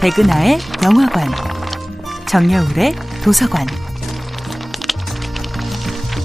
백은하의 영화관, 정여울의 도서관.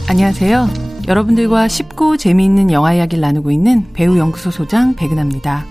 안녕하세요. 여러분들과 쉽고 재미있는 영화 이야기를 나누고 있는 배우 연구소 소장 백은하입니다.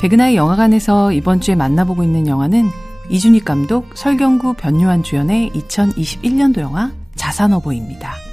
백은하의 영화관에서 이번 주에 만나보고 있는 영화는 이준익 감독, 설경구, 변요한 주연의 2021년도 영화 자산어보입니다.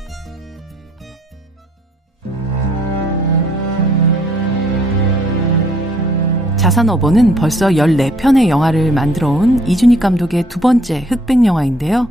자산어보는 벌써 14편의 영화를 만들어 온 이준익 감독의 두 번째 흑백 영화인데요.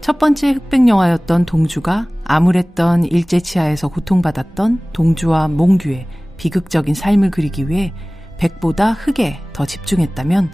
첫 번째 흑백 영화였던 동주가 암울했던 일제치하에서 고통받았던 동주와 몽규의 비극적인 삶을 그리기 위해 백보다 흑에 더 집중했다면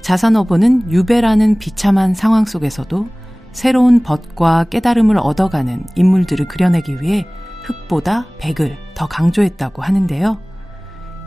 자산어보는 유배라는 비참한 상황 속에서도 새로운 벗과 깨달음을 얻어가는 인물들을 그려내기 위해 흑보다 백을 더 강조했다고 하는데요.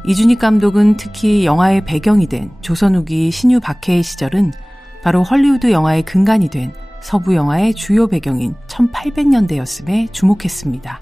이준익 감독은 특히 영화의 배경이 된 조선 후기 신유 박해의 시절은 바로 헐리우드 영화의 근간이 된 서부 영화의 주요 배경인 1800년대였음에 주목했습니다.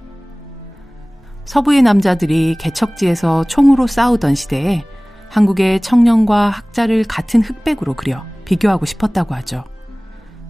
서부의 남자들이 개척지에서 총으로 싸우던 시대에 한국의 청년과 학자를 같은 흑백으로 그려 비교하고 싶었다고 하죠.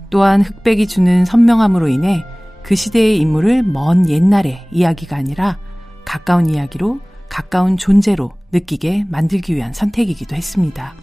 또한 흑백이 주는 선명함으로 인해 그 시대의 인물을 먼 옛날의 이야기가 아니라 가까운 이야기로 가까운 존재로 느끼게 만들기 위한 선택이기도 했습니다.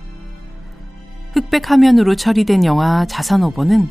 흑백 화면으로 처리된 영화 자산오보는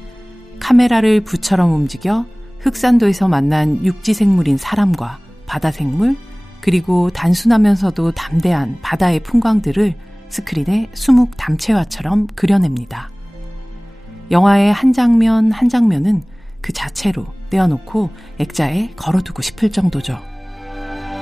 카메라를 부처럼 움직여 흑산도에서 만난 육지 생물인 사람과 바다 생물, 그리고 단순하면서도 담대한 바다의 풍광들을 스크린에 수묵 담채화처럼 그려냅니다. 영화의 한 장면 한 장면은 그 자체로 떼어놓고 액자에 걸어두고 싶을 정도죠.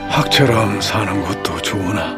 학처럼 사는 것도 좋으나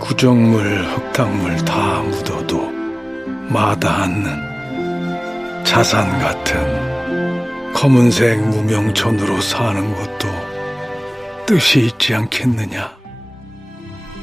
구정물, 흙탕물 다 묻어도 마다 않는 자산 같은 검은색 무명천으로 사는 것도 뜻이 있지 않겠느냐.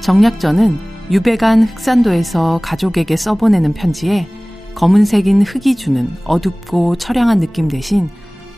정약전은 유배간 흑산도에서 가족에게 써보내는 편지에 검은색인 흙이 주는 어둡고 처량한 느낌 대신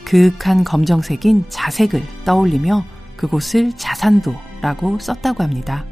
그윽한 검정색인 자색을 떠올리며 그곳을 자산도라고 썼다고 합니다.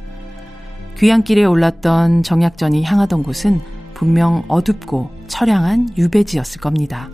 귀향길에 올랐던 정약전이 향하던 곳은 분명 어둡고 처량한 유배지였을 겁니다.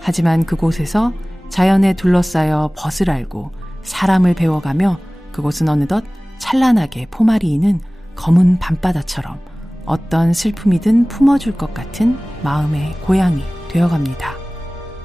하지만 그곳에서 자연에 둘러싸여 벗을 알고 사람을 배워가며 그곳은 어느덧 찬란하게 포마리이는 검은 밤바다처럼 어떤 슬픔이든 품어줄 것 같은 마음의 고향이 되어갑니다.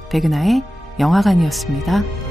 백은하의 영화관이었습니다.